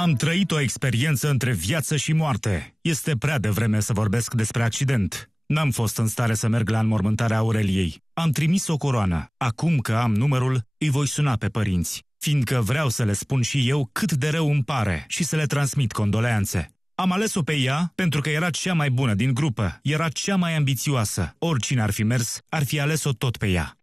Am trăit o experiență între viață și moarte. Este prea devreme să vorbesc despre accident. N-am fost în stare să merg la înmormântarea Aureliei. Am trimis o coroană. Acum că am numărul, îi voi suna pe părinți, fiindcă vreau să le spun și eu cât de rău îmi pare și să le transmit condoleanțe. Am ales-o pe ea pentru că era cea mai bună din grupă, era cea mai ambițioasă. Oricine ar fi mers, ar fi ales-o tot pe ea.